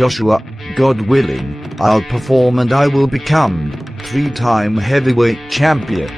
Joshua, God willing, I'll perform and I will become three-time heavyweight champion.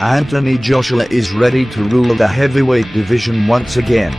Anthony Joshua is ready to rule the heavyweight division once again.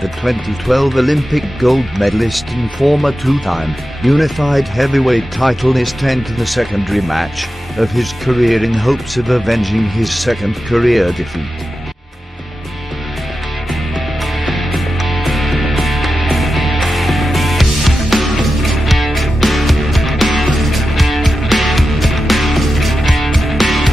The 2012 Olympic gold medalist and former two-time unified heavyweight titleist entered the secondary match of his career in hopes of avenging his second career defeat.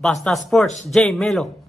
Basta Sports, J Melo.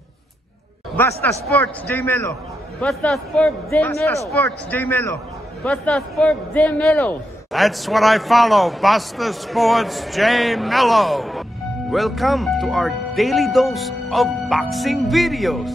Basta Sports, J Melo. Basta Sport J Melo. Basta Sports, J Melo. Basta Sports, J Melo. That's what I follow. Basta Sports J Mello. Welcome to our daily dose of boxing videos.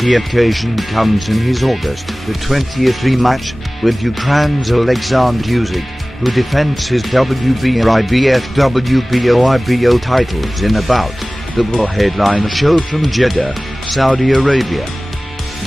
The occasion comes in his August the 20th rematch with Ukraine's Alexander Usyk, who defends his WBA IBF WBO IBO titles in a bout that will headline a show from Jeddah, Saudi Arabia.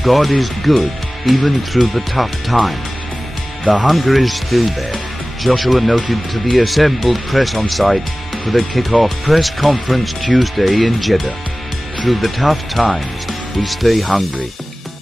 God is good, even through the tough times. The hunger is still there, Joshua noted to the assembled press on site for the kickoff press conference Tuesday in Jeddah. Through the tough times, we stay hungry.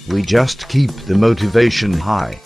We just keep the motivation high.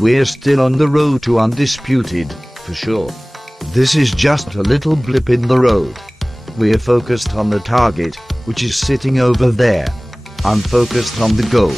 We're still on the road to undisputed, for sure. This is just a little blip in the road. We're focused on the target, which is sitting over there. I'm focused on the goal.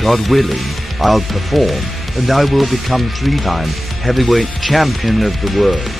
God willing, I'll perform, and I will become three-time heavyweight champion of the world.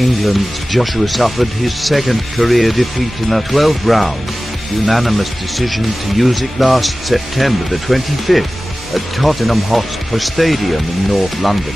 England's Joshua suffered his second career defeat in a 12-round, unanimous decision to Usyk last September the 25th at Tottenham Hotspur Stadium in North London.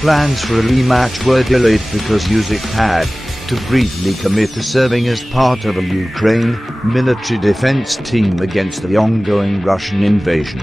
Plans for a rematch were delayed because Usyk had to briefly commit to serving as part of a Ukraine military defense team against the ongoing Russian invasion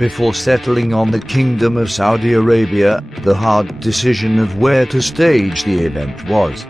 before settling on the Kingdom of Saudi Arabia, the hard decision of where to stage the event was.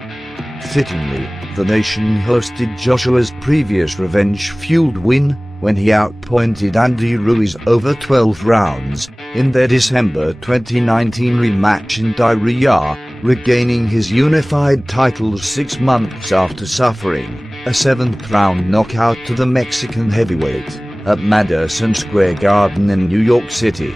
Fittingly, the nation hosted Joshua's previous revenge-fueled win, when he outpointed Andy Ruiz over 12 rounds, in their December 2019 rematch in Diriyah, regaining his unified titles six months after suffering a seventh-round knockout to the Mexican heavyweight at Madison Square Garden in New York City.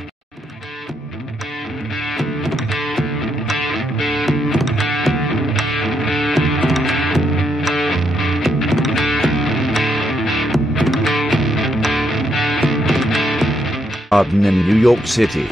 Garden in New York City.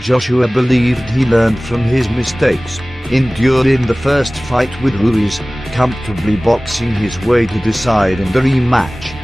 Joshua believed he learned from his mistakes, endured in the first fight with Ruiz, comfortably boxing his way to decide in the rematch.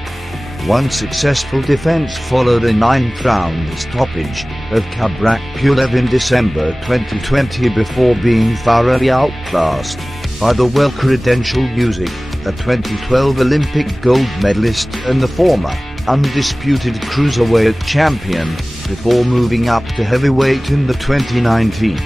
One successful defense followed a ninth-round stoppage of Kubrat Pulev in December 2020 before being thoroughly outclassed by the well-credentialed Usyk, a 2012 Olympic gold medalist and the former undisputed cruiserweight champion, before moving up to heavyweight in the 2019.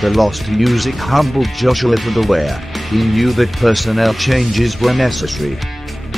The loss to Usyk humbled Joshua to the wear. he knew that personnel changes were necessary.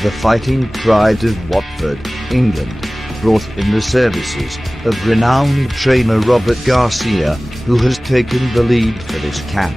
The Fighting Pride of Watford, England, brought in the services of renowned trainer Robert Garcia, who has taken the lead for this camp.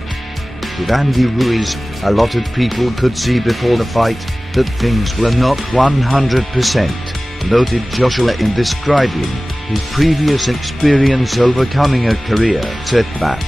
with Andy Ruiz, a lot of people could see before the fight that things were not 100%, noted Joshua in describing his previous experience overcoming a career setback.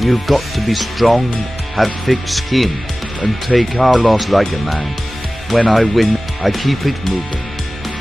You've got to be strong, have thick skin, and take our loss like a man. When I win, I keep it moving.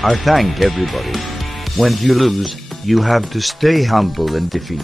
I thank everybody. When you lose, you have to stay humble and defeat.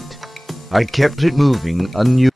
I kept it moving and you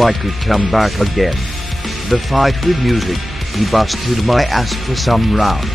I could come back again. The fight with Usyk, he busted my ass for some rounds.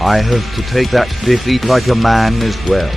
I have to take that defeat like a man as well.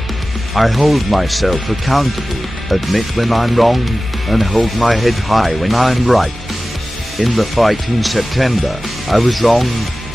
I hold myself accountable, admit when I'm wrong, and hold my head high when I'm right. In the fight in September, I was wrong,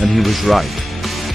and he was right.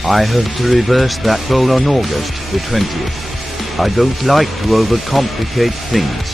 I have to reverse that goal on August the 20th. I don't like to overcomplicate things.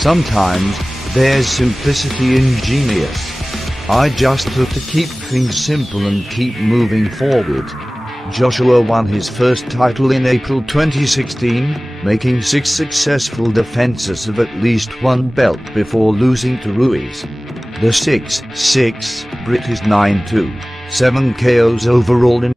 Sometimes, there's simplicity in genius. I just have to keep things simple and keep moving forward. Joshua won his first title in April 2016, making six successful defenses of at least one belt before losing to Ruiz. The 6-6 Brit is 9-2, 7 KOs overall in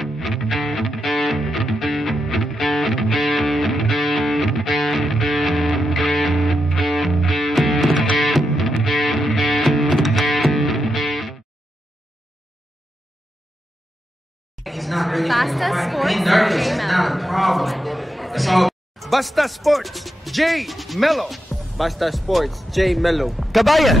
Sports, J Mello. Basta Sports, J Mello. Basta Sports, J Mello. Kabayan,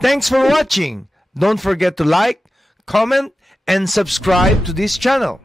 thanks for watching. Don't forget to like, comment, and subscribe to this channel.